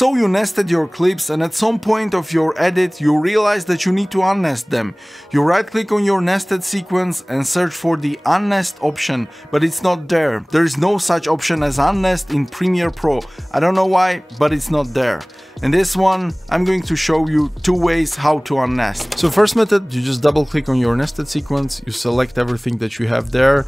So you nested your clips and at some point of your edit you realize that you need to unnest them. You right click on your nested sequence and search for the unnest option, but it's not there. There is no such option as unnest in Premiere Pro. I don't know why, but it's not there. In this one, I'm going to show you two ways how to unnest. So first method, you just double click on your nested sequence, you select everything that you have there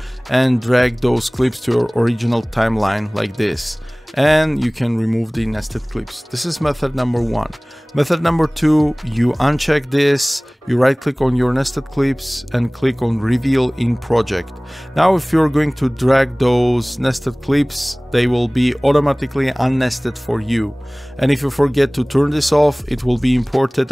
and drag those clips to your original timeline like this and you can remove the nested clips. This is method number one. Method number two, you uncheck this, you right click on your nested clips and click on reveal in project. Now if you're going to drag those nested clips, they will be automatically unnested for you. And if you forget to turn this off, it will be imported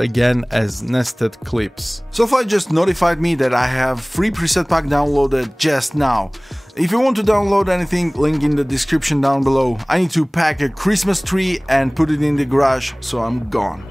again as nested clips. Sellfy just notified me that I have free preset pack downloaded just now. If you want to download anything, link in the description down below. I need to pack a Christmas tree and put it in the garage, so I'm gone.